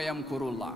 yamkurullah.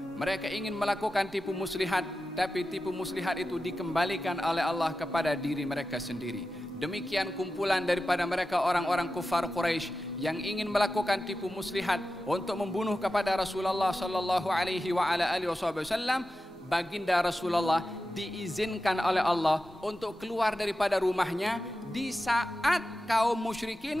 Mereka ingin melakukan tipu muslihat tapi tipu muslihat itu dikembalikan oleh Allah kepada diri mereka sendiri. Demikian kumpulan daripada mereka orang-orang kufar Quraisy yang ingin melakukan tipu muslihat untuk membunuh kepada Rasulullah sallallahu alaihi wa ala alihi wasallam. Baginda Rasulullah diizinkan oleh Allah untuk keluar daripada rumahnya di saat kaum musyrikin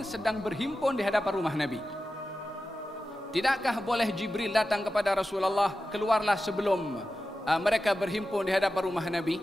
sedang berhimpun di hadapan rumah Nabi. Tidakkah boleh Jibril datang kepada Rasulullah? Keluarlah sebelum uh, mereka berhimpun di hadapan rumah Nabi?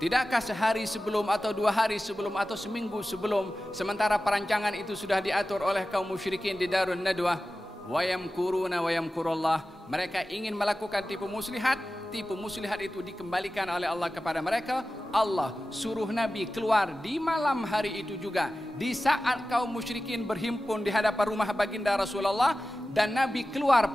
Tidakkah sehari sebelum atau dua hari sebelum atau seminggu sebelum sementara perancangan itu sudah diatur oleh kaum musyrikin di Darun Nadwah? Wa yamkuruna wa yamkurullah. Mereka ingin melakukan tipu muslihat tipu muslihat itu dikembalikan oleh Allah kepada mereka Allah suruh Nabi keluar di malam hari itu juga di saat kaum musyrikin berhimpun di hadapan rumah baginda Rasulullah dan Nabi keluar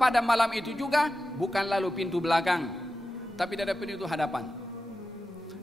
pada malam itu juga bukan lalu pintu belakang tapi dari pintu hadapan.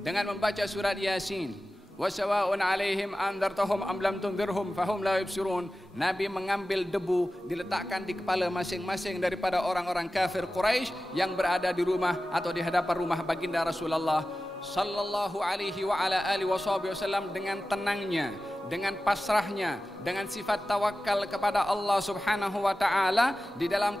Dengan membaca surat Yasin wasawa'un alaihim andartahum am lam tunzirhum fahum la yubsirun. Nabi mengambil debu diletakkan di kepala masing-masing daripada orang-orang kafir Quraisy yang berada di rumah atau di hadapan rumah baginda Rasulullah sallallahu alaihi wa ala alihi wasallam dengan tenangnya dengan pasrahnya dengan sifat tawakal kepada Allah Subhanahu wa taala di dalam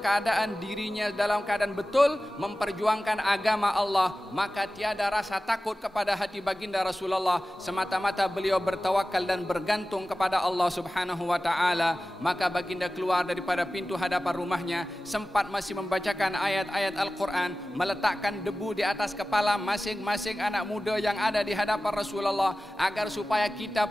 keadaan dirinya dalam keadaan betul memperjuangkan agama Allah maka tiada rasa takut kepada hati baginda Rasulullah. Semata-mata beliau bertawakal dan bergantung kepada Allah Subhanahu wa taala maka baginda keluar daripada pintu hadapan rumahnya sempat masih membacakan ayat-ayat Al-Quran meletakkan debu di atas kepala masing-masing anak muda yang ada di hadapan Rasulullah agar supaya kita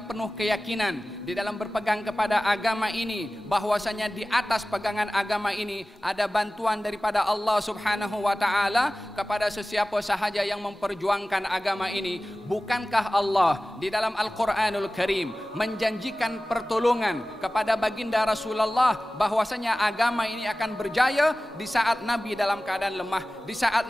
penuh keyakinan di dalam berpegang kepada agama ini bahwasanya di atas pegangan agama ini ada bantuan daripada Allah Subhanahu wa taala kepada sesiapa sahaja yang memperjuangkan agama ini. Bukankah Allah di dalam Al-Qur'anul Karim menjanjikan pertolongan kepada baginda Rasulullah bahwasanya agama ini akan berjaya di saat Nabi dalam keadaan lemah di saat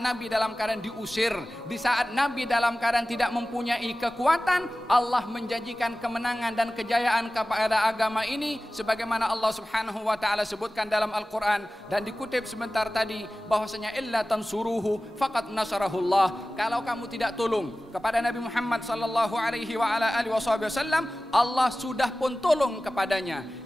Nabi dalam keadaan diusir di saat Nabi dalam keadaan tidak mempunyai kekuatan Allah menjanjikan kemenangan dan kejayaan kepada agama ini sebagaimana Allah Subhanahu wa taala sebutkan dalam Al-Qur'an. Dan dikutip sebentar tadi bahwasanya illa tansuruhu faqad nasarahullah. Kalau kamu tidak tolong kepada Nabi Muhammad sallallahu alaihi wa ala alihi wasallam Allah sudah pun tolong kepadanya.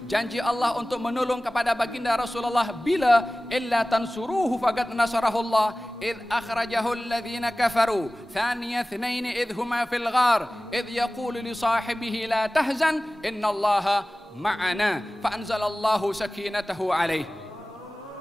Janji Allah untuk menolong kepada baginda Rasulullah bila? Illa tansuruhu faqad nasarahullah. Id akhrajahu alladhina kafaru. Thaniya thnain id huma fil ghar. Id yaqulu li sahibihi la tahzan. Innallaha ma'ana. Fa anzalallahu sakinatahu alayhi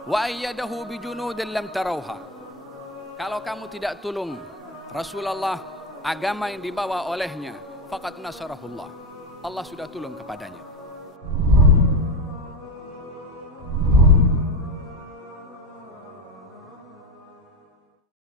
wa ayyadahu bijunudin lam tarawha. Kalau kamu tidak tolong Rasulullah agama yang dibawa olehnya faqad nasarahullah Allah sudah tolong kepadanya